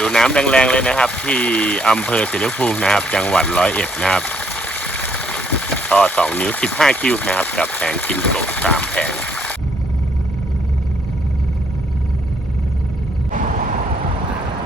ดูน้ำแรงๆเลยนะครับ ที่อำเภอศรีนภูมินะครับ จังหวัดร้อยเอ็ดนะครับต่อสองนิ้วสิบห้าคิวนะครับ กับแผงกินโกสามแผง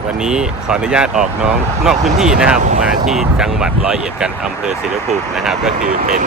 วันนี้ขออนุญาตออกน้องนอกพื้นที่นะครับมาที่จังหวัดร้อยเอ็ดกันอำเภอศรีนภูมินะครับ ก็คือเป็น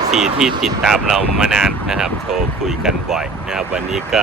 FC ที่ติดตามเรามานานนะครับ โทรคุยกันบ่อยนะครับ วันนี้ก็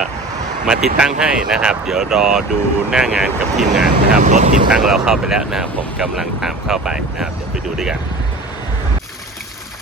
มาติดตั้งให้นะครับ เดี๋ยวรอดูหน้างานกับทีมงานนะครับรถติดตั้งเราเข้าไปแล้วนะครับผมกำลังตามเข้าไปนะครับ เดี๋ยวไปดูด้วยกัน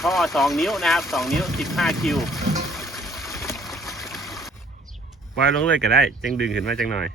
ท่อสองนิ้วนะครับสองนิ้วสิบห้าคิวปล่อยลงเลยก็ได้ จังดึงขึ้นมาจังหน่อย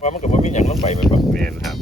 ว่ามันกับว่ามีอย่างลงไปมันแบบเมนครับ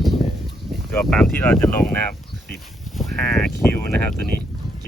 ตัวปั๊มที่เราจะลงนะครับ 15 คิวนะครับ ตัวนี้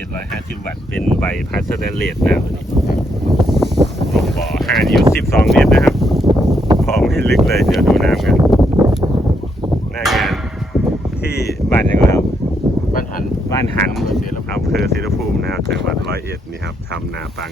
750 วัตต์ เป็นใบพาสเทเลตนะครับตัวนี้ลงบ่อ5นิ้ว 12 เมตรนะครับบ่อไม่ลึกเลย เดี๋ยวดูน้ำกันหน้างานที่บ้านยังไงครับ บ้านหัน บ้านหันอำเภอศรีละภูมิอำเภอศรีรภูมินะครับ จังหวัดร้อยเอ็ดนี่ครับทำนาปัง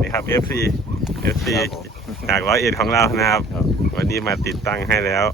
นี่ครับ FC FC จากร้อยเอ็ดของเรานะครับครับวันนี้มาติดตั้งให้แล้ว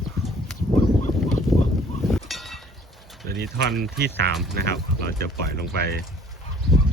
ตัว นี้ท่อนที่สามนะครับ เราจะปล่อยลงไป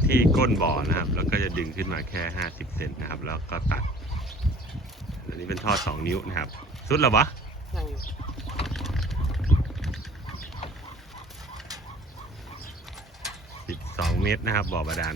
ที่ก้นบ่อนะครับ แล้วก็จะดึงขึ้นมาแค่ห้าสิบเซนนะครับ แล้วก็ตัด อันนี้เป็นท่อสองนิ้วนะครับ สุดแล้ววะสิบสองเมตรนะครับ บ่อบาดาล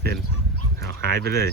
เส้นเอาหายไปเลย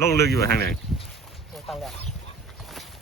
ลงลึกอยู่ทางไหนตั้งแล้ว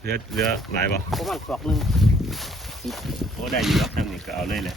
เรือเรือหลายบ่ประมาณศอกหนึงโอ้ได้อยู่แล้วทางนี้ก็เอาเลยแหละ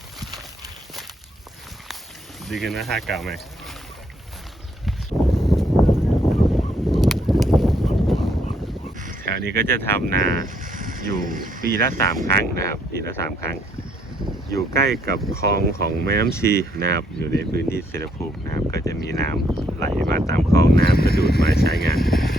ดีขึ้นนะท่าเก่าไหมแถวนี้ก็จะทำนาอยู่ปีละสามครั้งนะครับ ปีละสามครั้ง อยู่ใกล้กับคลองของแม่น้ำชีนะครับ อยู่ในพื้นที่เสรภูมินะครับ ก็จะมีน้ำไหลมาตามคลองน้ำกระดูดมาใช้งานแต่ที่นี่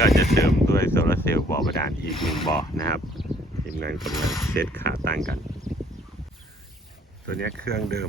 ก็จะเสริมด้วยโซลาร์เซลล์บ่อบาดาลอีกหนึ่งบ่อนะครับทีมงานกำลังเซตขาตั้งกัน ตัวนี้เครื่องเดิม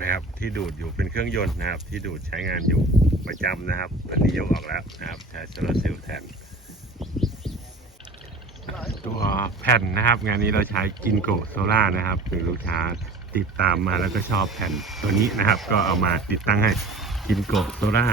นะครับ ที่ดูดอยู่เป็นเครื่องยนต์นะครับ ที่ดูดใช้งานอยู่ประจำนะครับอันนี้ยกออกแล้วนะครับใช้โซลาร์เซลล์แทนตัวแผ่นนะครับ งานนี้เราใช้กินโกโซล่านะครับคือลูกค้าติดตามมาแล้วก็ชอบแผ่นตัวนี้นะครับ ก็เอามาติดตั้งให้กินโกโซล่า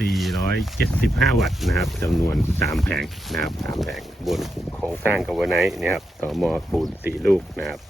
475 วัตต์นะครับจำนวน 3 แผงนะครับ3แผงบนโครงสร้างกับวันไนนะครับต่อมอปูนสีลูกนะครับ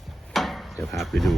เดี๋ยวพาไปดู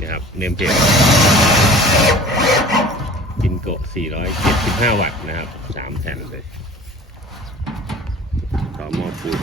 นะครับเนมเพจกินโกะ 475 วัตต์นะครับ 3 แผ่นเลยต่อมอปูน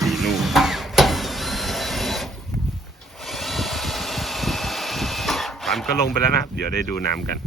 สีลูก ปั๊มก็ลงไปแล้วนะครับ เดี๋ยวได้ดูน้ำกัน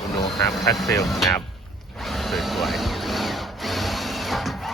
อุโนครับพัสเซลนะครับสวยๆ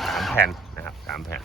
สามแผ่นนะครับสามแผ่น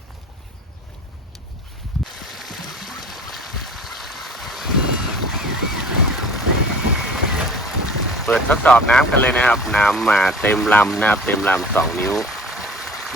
เปิดทดสอบน้ำกันเลยนะครับ น้ำมาเต็มลำนะครับ เต็มลำสองนิ้ว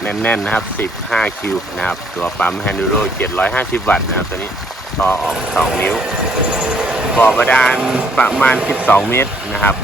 แน่นๆนะครับ 15 คิวนะครับ ตัวปั๊มแฮนดูโร750 วัตต์นะครับ ตัวนี้ต่อออก 2 นิ้วบ่อบาดาลประมาณ 12 เมตรนะครับ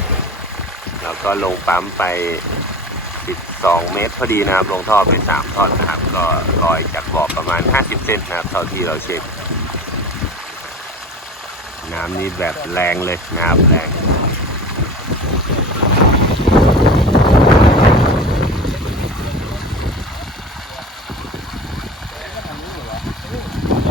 แล้วก็ลงปั๊มไป 12 เมตร พอดีนะครับ ลงท่อไป 3ท่อนนะครับ ก็ลอยจากบ่อประมาณ 50 เซนนะครับ เท่าที่เราเช็ค น้ำนี่แบบแรงเลยนะครับแรง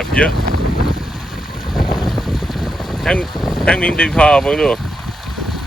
แบบเยอะทั้งทั้งมิงดึงคอมึงดู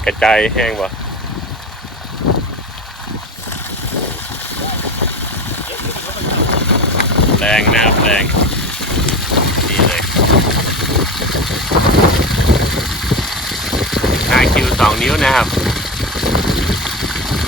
กระจายแห้งวะแรงนะครับแรงดีเลย5คิว2นิ้วนะครับ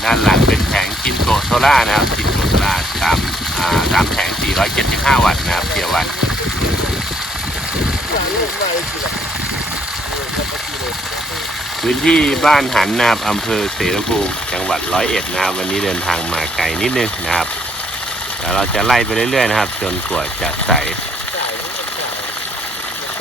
ด้านหลังเป็นแผงกินโกโซล่านะครับกินโกโซล่าสามอ่าสามแผง475วัตต์นะครับเทียวัตต์ พื้นที่บ้านหันนะครับอำเภอเสรภูมิจังหวัดร้อยเอ็ดนะครับ วันนี้เดินทางมาไกลนิดนึงนะครับแล้วเราจะไล่ไปเรื่อยๆนะครับ จนกว่าจะใส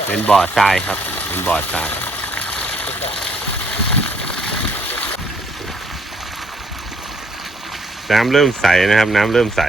เป็นบ่อทรายครับ เป็นบ่อทรายน้ำเริ่มใสนะครับ น้ำเริ่มใส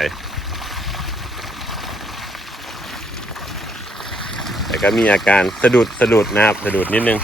แต่ ก็มีอาการสะดุดสะดุดนะครับสะดุดนิดนึง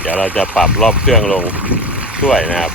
เดี๋ยวเราจะปรับรอบเครื่องลงช่วยนะครับ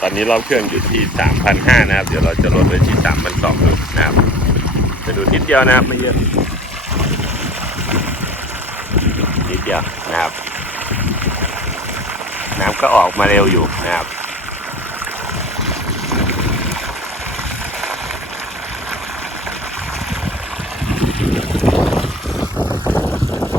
ตอนนี้รอบเครื่องอยู่ที่3,500นะครับ เดี๋ยวเราจะลดไปที่3,200นะครับสะดุดนิดเดียวนะครับไม่เยอะนิดเดียวนะครับ น้ำก็ออกมาเร็วอยู่นะครับ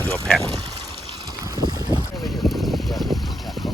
ตัวแพ็ค ไม่ไปหยุดอยากอยากเขา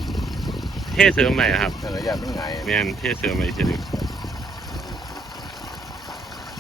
เทเสริมใหม่ครับเอออยากมันไงายแมนเทเสริมใหม่เฉย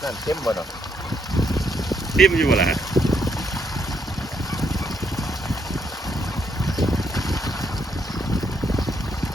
นั่นเข้มบ่เนาะติ้มอยู่บ่ล่ะ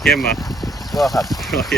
เข้มปะก็ครับโอเค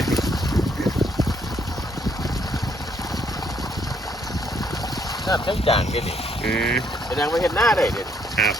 น้ำเข้มจางเด่นนี่เออแสดงว่าเห็นหน้าได้เด่นครับ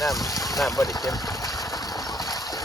น้ำน้ำบ่ได้เข้ม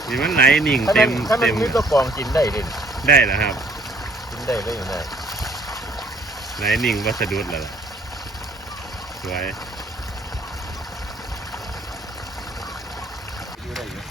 นี่มันไหลนิ่งถ้าเต็มันมถ้ามัเต็นมมีตัวกรองกินได้เด่นได้แล้วครับ กินได้เลยอยู่ไหนไหลนิ่งวัสดุดแล้วล่ะสวยอยู่ได้อยู่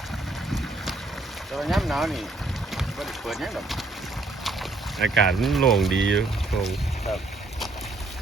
แต่ว่าย้ำหนาวนี่บ่ได้เปิดหยังดอกอากาศมันโล่งดีอยู่โล่ง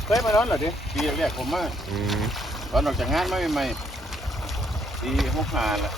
เคยมานอนเหรอดิปีแรกๆผมมาอืมตอนออกจากงานมาใหม่ๆปีหกห้าละ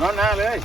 นอนหน้าเลย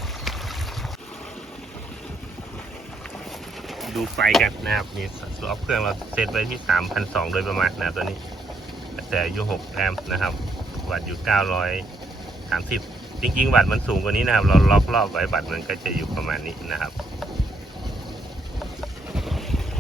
ดูไฟกันนะครับนี่สอบเครื่องเราเซตไว้ที่3,200โดยประมาณนะครับตัวนี้กระแสอยู่6แอมป์นะครับวัตต์อยู่930จริงๆวัตต์มันสูงกว่านี้นะครับ เราล็อกรอบไว้วัตต์มันก็จะอยู่ประมาณนี้นะครับ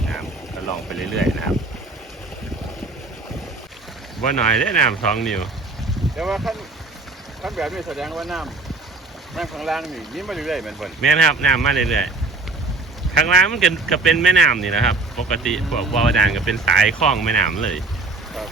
นะครับก็ลองไปเรื่อยๆนะครับว่าหน่อยได้น้ำสองนิ้วแต่ว่าขั้นขั้นแบบนี้แสดงว่าน้ำ น้ำข้างล่างนี่นี่มาเรื่อยๆแมันบ่นแม่นะครับน้ำมาเรื่อยๆข้างล่างมันก็ก็เป็นแม่น้ำนี่นะครับ ปกติพวกวาวดานก็เป็นสายคล้องแม่น้ำเลยครับ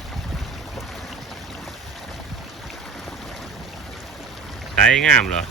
สายงามเหรอ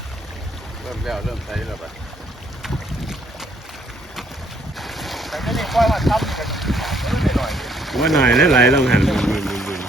เริ่มแล้วเริ่มใช้แล้วบัดแต่ก็นี่ค่อยมาทำกันเออหน่อยๆว่าหน่อยแล้วไหลลงหันบุนบุนบุนบุน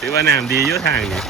ถือว่าน้ำดีอยุ่ทางนี่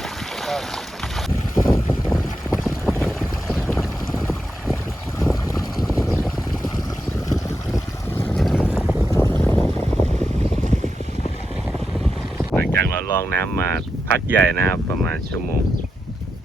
ลังจากเราลองน้ำมาพักใหญ่นะครับ ประมาณชั่วโมง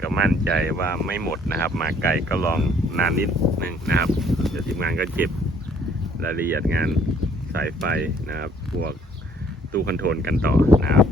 ก็มั่นใจว่าไม่หมดนะครับ มาไกลก็ลองนานนิดนึงนะครับเดี๋ยวทีมงานก็เก็บรายละเอียดงานสายไฟนะครับ พวกตู้คอนโทรลกันต่อนะครับ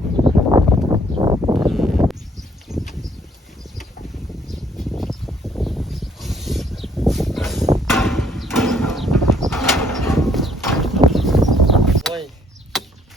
โอ้ย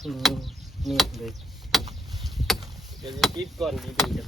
อืมนี่เลยเดี๋ยวจะคิดก่อนดีๆกัน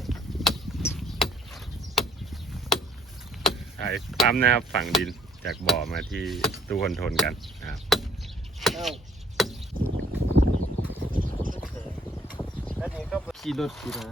สาย ปั๊มนะครับ ฝั่งดินจากบ่อมาที่ตู้คอนโทรลกันนะครับเอ้าอันนี้ก็ขี่รถขี่นะ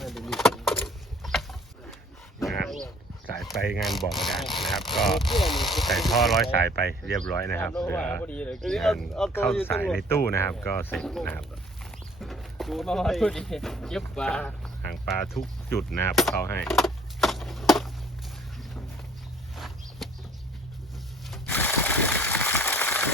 มาดูดิงานสายไฟงานบ่อกระดานนะครับ ก็ใส่ท่อร้อยสายไปเรียบร้อยนะครับเหลืองานเข้าสายในตู้นะครับ ก็เสร็จนะครับดูมาว่าดูดิเย็บปลาหางปลาทุกจุดนะครับเข้าให้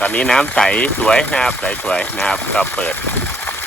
ตอนนี้น้ำใสสวยนะครับใสสวยนะครับ ก็เปิด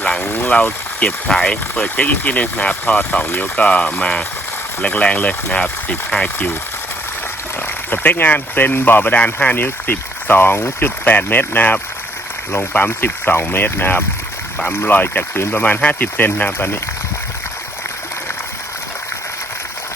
หลังเราเก็บสายเปิดเช็คอีกทีหนึงนะครับท่อสองนิ้วก็มาแรงๆเลยนะครับ 15 คิวสเปคงานเป็นบ่อบาดาล 5 นิ้ว 12.8 เมตรนะครับ ลงปั๊ม 12 เมตรนะครับ ปั๊มลอยจากพื้นประมาณ 50 เซนนะครับตอนนี้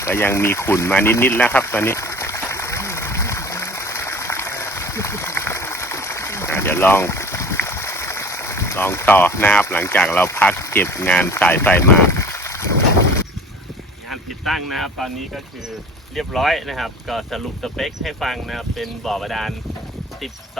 ก็ยังมีขุ่นมานิดๆแล้วครับตอนนี้อะเดี๋ ยวลอง ลองต่อนะครับหลังจากเราพักเก็บงานสายไฟมา งานติดตั้งนะครับ ตอนนี้ก็คือเรียบร้อยนะครับ ก็สรุปสเปคให้ฟังนะครับ เป็นบ่อบาดาล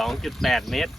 12.8 เมตร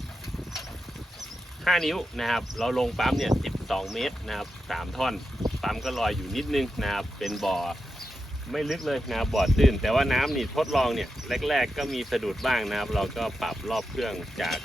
5 นิ้วนะครับ เราลงปั๊มเนี่ย 12 เมตรนะครับ 3 ท่อน ปั๊มก็ลอยอยู่นิดนึงนะครับ เป็นบ่อไม่ลึกเลยนะครับบ่อตื้น แต่ว่าน้ำนี่ทดลองเนี่ยแรก ๆ ก็มีสะดุดบ้างนะครับ เราก็ปรับรอบเครื่องจาก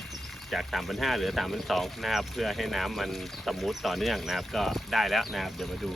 จาก3,500เหลือ3,200นะครับเพื่อให้น้ำมันสมูทต่อเนื่องนะครับ ก็ได้แล้วนะครับเดี๋ยวมาดู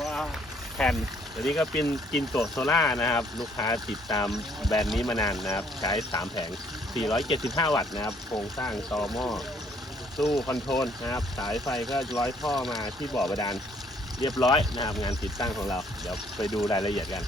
ว้าแผ่นตัวนี้ก็เป็นกินโตโซล่านะครับ ลูกค้าติดตามแบรนด์นี้มานานนะครับ ใช้ 3 แผง 475 วัตต์นะครับ โครงสร้างตอหม้อตู้คอนโทรลนะครับ สายไฟก็ร้อยท่อมาที่บ่อบาดาลเรียบร้อยนะครับ งานติดตั้งของเรา เดี๋ยวไปดูรายละเอียดกัน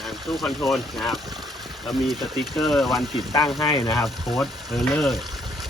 งาน ตู้คอนโทรลนะครับเรามีสติกเกอร์วันติดตั้งให้นะครับโค้ดเออร์เลอร์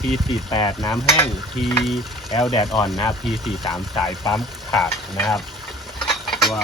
P48 น้ำแห้ง TL แดดอ่อนนะครับ P43 สายปั๊มขาดนะครับ ตัว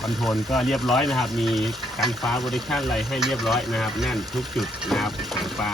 คอนโทรลก็เรียบร้อยนะครับ มีกันฟ้าบริชั่นอะไรให้เรียบร้อยนะครับ แน่นทุกจุดนะครับหางปลา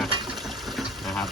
นะครับ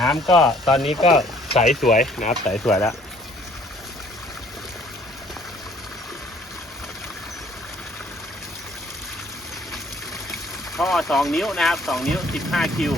น้ำก็ตอนนี้ก็ใสสวยนะครับ ใสสวยแล้ว ท่อสองนิ้วนะครับสองนิ้วสิบห้าคิว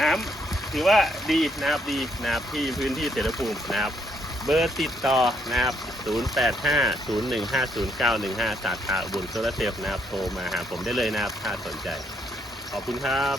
น้ำถือว่าดีนะครับดีนะครับที่พื้นที่เสรภูมินะครับ เบอร์ติดต่อนะครับ 085 015 0915 สาขาบุญโซลาเซลล์นะครับ โทรมาหาผมได้เลยนะครับ ถ้าสนใจ ขอบคุณครับ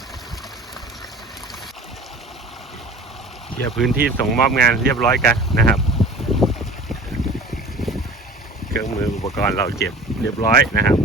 เดี๋ยวพื้นที่ส่งมอบงานเรียบร้อยกันนะครับเครื่องมืออุปกรณ์เราเก็บเรียบร้อยนะครับ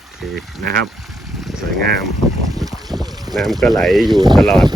โอเค นะครับ สวยงาม น้ำก็ไหลอยู่ตลอด